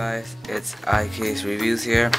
guys, it's iCase Reviews here.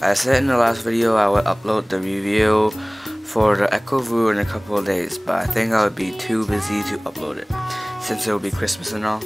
I said in the last video I would upload the review for the Eco-Vue in a couple of days, but I think I would be too busy to upload it since it will be Christmas and all.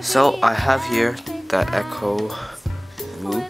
So I have here the Echo Voo.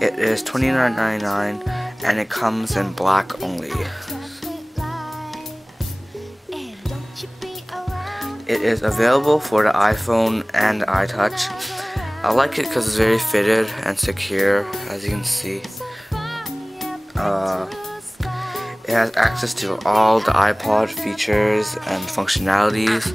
It is $29.99 and it comes in black only. It is available for the iPhone and iTouch. I like it because it's very fitted and secure, as you can see. Uh, it has access to all the iPod features and functionalities.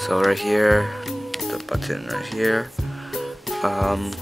So right here, the button right here, um,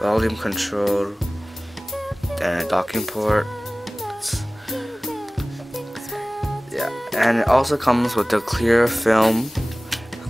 volume control, and a docking port. Yeah, and it also comes with the clear film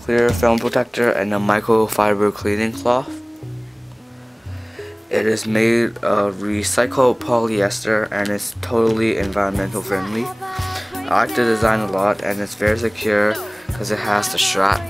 clear film protector and a microfiber cleaning cloth. It is made of recycled polyester and it's totally environmental friendly. I like the design a lot and it's very secure because it has the strap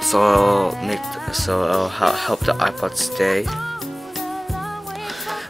so it'll make so it'll help the iPod stay.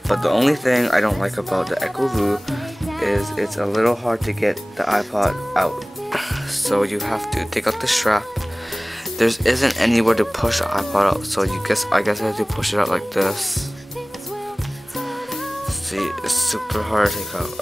But the only thing I don't like about the Eco-Vue is it's a little hard to get the iPod out. So you have to take out the strap there isn't anywhere to push the iPod out, so you guess I guess I have to push it out like this. See, it's super hard to out.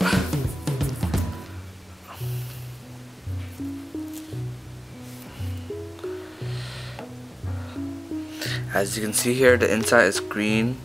As you can see here, the inside is green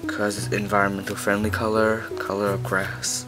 because it's environmental friendly color, color of grass.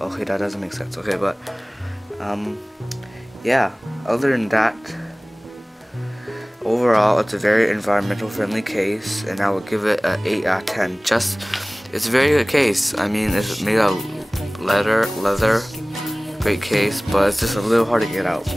Okay, that doesn't make sense. Okay, but um, yeah. Other than that. Overall, it's a very environmental friendly case and I would give it an 8 out of 10. Just, it's a very good case. I mean, it's made of leather, leather, great case, but it's just a little hard to get out.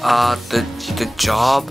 Uh, the, the job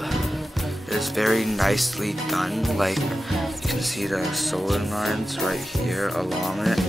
is very nicely done. Like, you can see the sewing lines right here along it.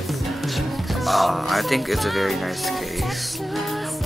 Uh, I think it's a very nice case.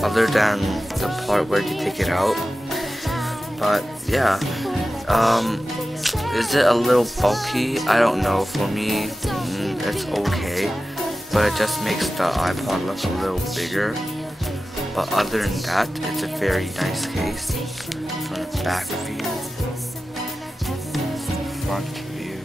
Other than the part where you take it out, but yeah, um, is it a little bulky? I don't know. For me, mm, it's okay, but it just makes the iPod look a little bigger. But other than that, it's a very nice case. From the back view, front view.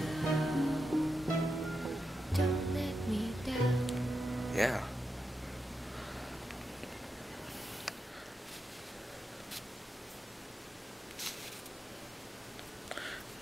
Yeah.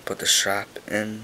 Put the strap in.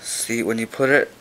See when you put it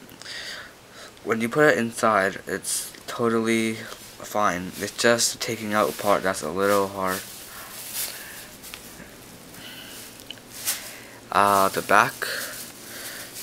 when you put it inside it's totally fine. It's just taking out a part that's a little hard. Uh, the back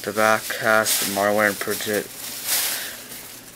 the back has the Marware printed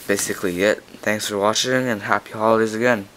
basically it. Thanks for watching and happy holidays again.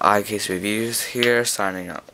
iCase Reviews here signing out